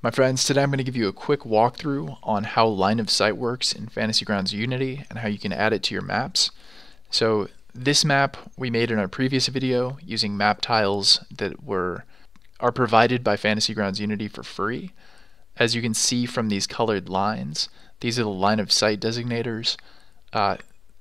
My friends, today I'm going to give you a quick walkthrough on how line of sight works in Fantasy Grounds Unity and how you can add it to your maps. So this map we made in our previous video using map tiles that were are provided by Fantasy Grounds Unity for free. As you can see from these colored lines, these are the line of sight designators. Uh,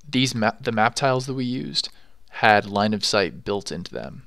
these map, the map tiles that we used had line of sight built into them.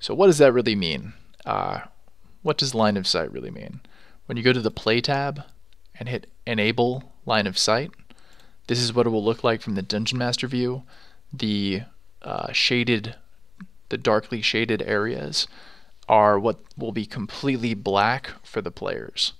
So what does that really mean? Uh, what does line of sight really mean? When you go to the Play tab and hit Enable Line of Sight, this is what it will look like from the Dungeon Master view. The uh, shaded, the darkly shaded areas are what will be completely black for the players.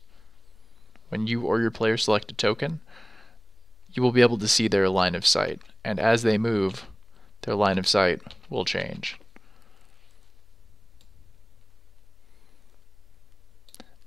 When you or your player select a token, you will be able to see their line of sight, and as they move, their line of sight will change.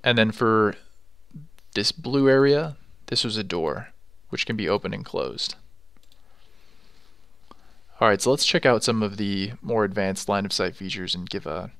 And then for this blue area, this was a door, which can be opened and closed. Alright, so let's check out some of the more advanced line of sight features and give a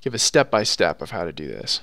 give a step-by-step -step of how to do this.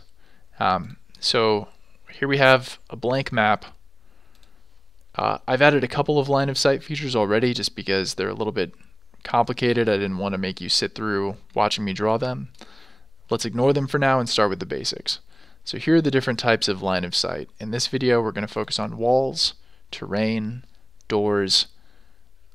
Um, so here we have a blank map. Uh, I've added a couple of line of sight features already just because they're a little bit complicated. I didn't want to make you sit through watching me draw them. Let's ignore them for now and start with the basics. So here are the different types of line of sight. In this video, we're going to focus on walls, terrain, doors.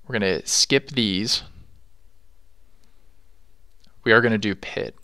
We're going to skip these. We are going to do pit.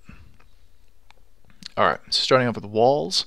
All right, so starting off with walls.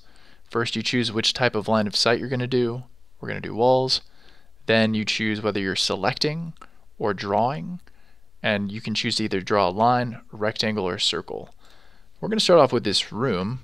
First, you choose which type of line of sight you're going to do. We're going to do walls. Then you choose whether you're selecting or drawing. And you can choose to either draw a line, rectangle, or circle. We're going to start off with this room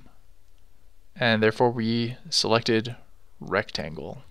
and therefore we selected rectangle.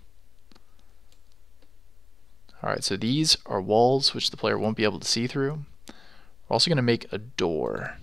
Alright, so these are walls which the player won't be able to see through. We're also going to make a door.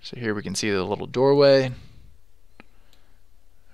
So here we can see the little doorway.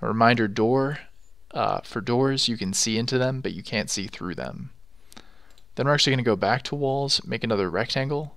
A reminder door. Uh, for doors, you can see into them, but you can't see through them. Then we're actually going to go back to walls, make another rectangle,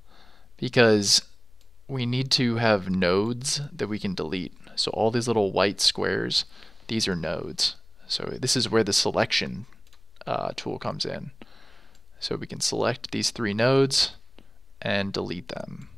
because we need to have nodes that we can delete. So all these little white squares, these are nodes. So this is where the selection uh, tool comes in. So we can select these three nodes and delete them.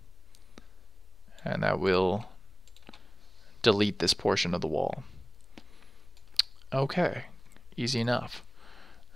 And that will delete this portion of the wall. Okay, easy enough.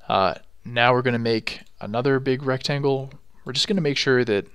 Uh, now we're going to make another big rectangle. We're just going to make sure that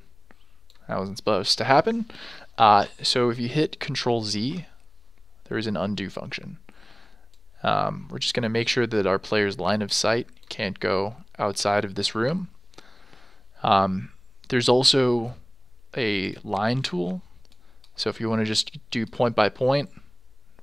that wasn't supposed to happen. Uh, so if you hit Control Z, there is an undo function. Um, we're just going to make sure that our player's line of sight can't go outside of this room. Um, there's also a line tool. So if you want to just do point by point,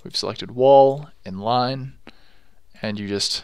we've selected wall and line, and you just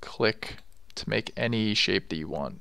click to make any shape that you want.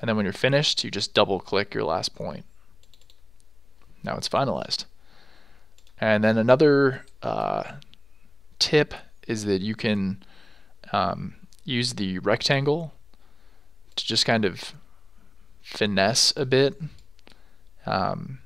And then when you're finished, you just double click your last point. Now it's finalized. And then another uh, tip is that you can um, use the rectangle to just kind of finesse a bit. Um,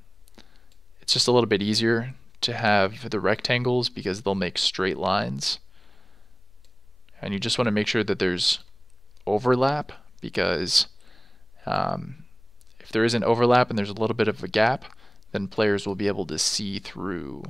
it's just a little bit easier to have the rectangles because they'll make straight lines. And you just want to make sure that there's overlap because um, if there isn't overlap and there's a little bit of a gap, then players will be able to see through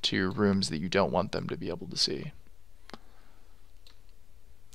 to rooms that you don't want them to be able to see.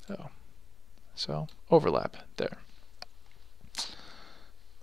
So, so overlap there.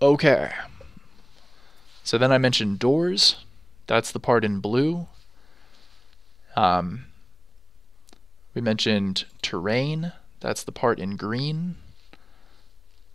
Okay. So then I mentioned doors. That's the part in blue. Um, we mentioned terrain. That's the part in green.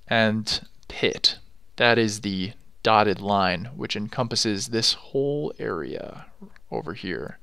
And pit. That is the dotted line, which encompasses this whole area over here.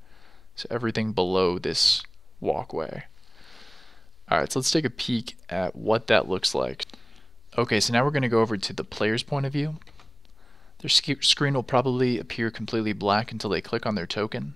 So everything below this walkway. Alright, so let's take a peek at what that looks like. Okay, so now we're going to go over to the player's point of view. Their sc screen will probably appear completely black until they click on their token.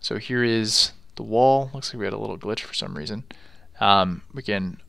So here is the wall. Looks like we had a little glitch for some reason. Um, we can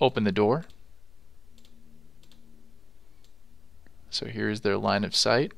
open the door. So here's their line of sight.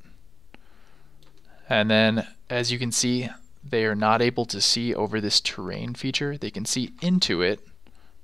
And then as you can see, they are not able to see over this terrain feature. They can see into it,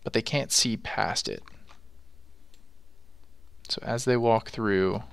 but they can't see past it. So as they walk through,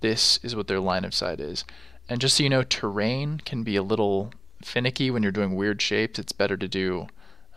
this is what their line of sight is. And just so you know, terrain can be a little finicky when you're doing weird shapes. It's better to do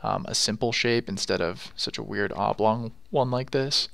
um, a simple shape instead of such a weird oblong one like this.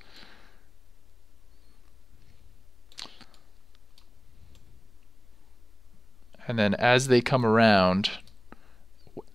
And then as they come around,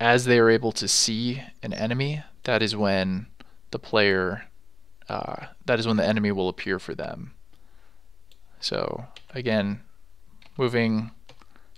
as they are able to see an enemy, that is when the player, uh, that is when the enemy will appear for them. So again, moving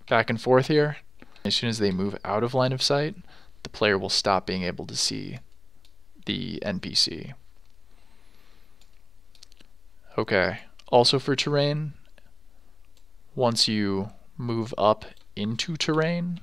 back and forth here, as soon as they move out of line of sight, the player will stop being able to see the NPC. Okay, also for terrain, once you move up into terrain,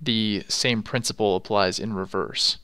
the same principle applies in reverse.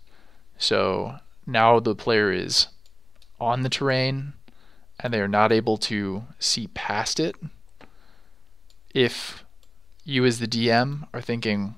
So now the player is on the terrain and they are not able to see past it. If you as the DM are thinking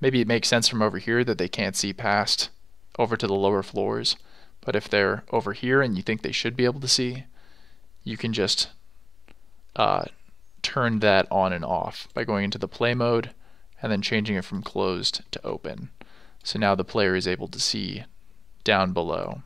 maybe it makes sense from over here that they can't see past over to the lower floors, but if they're over here and you think they should be able to see, you can just uh, turn that on and off by going into the play mode and then changing it from closed to open. So now the player is able to see down below.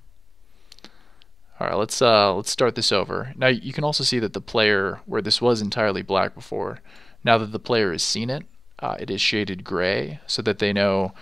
All right, let's uh, let's start this over. Now you can also see that the player, where this was entirely black before, now that the player has seen it, uh, it is shaded gray so that they know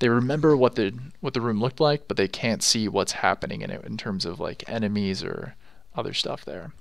they remember what the what the room looked like, but they can't see what's happening in it in terms of like enemies or other stuff there.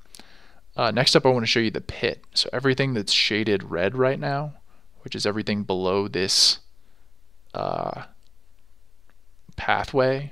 Uh, next up, I want to show you the pit. So everything that's shaded red right now, which is everything below this uh, pathway,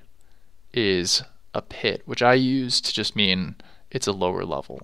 is a pit, which I use to just mean it's a lower level.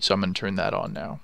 So I'm going to turn that on now.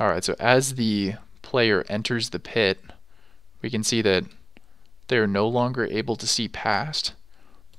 Alright, so as the player enters the pit, we can see that they're no longer able to see past,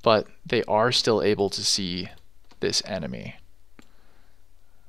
but they are still able to see this enemy,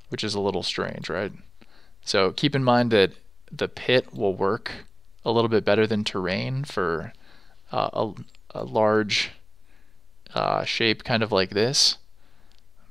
which is a little strange, right? So keep in mind that the pit will work a little bit better than terrain for uh, a, a, large uh, shape kind of like this,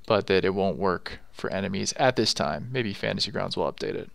but that it won't work for enemies at this time. Maybe Fantasy Grounds will update it.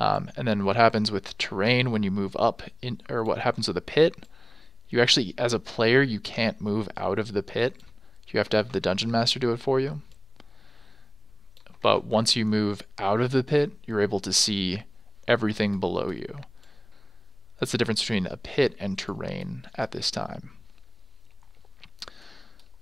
Um, and then what happens with terrain when you move up in, or what happens with a pit, you actually, as a player, you can't move out of the pit. You have to have the dungeon master do it for you. But once you move out of the pit, you're able to see everything below you. That's the difference between a pit and terrain at this time.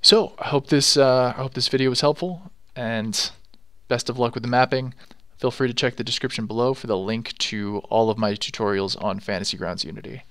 So I hope this uh, I hope this video was helpful, and best of luck with the mapping. Feel free to check the description below for the link to all of my tutorials on Fantasy Grounds Unity.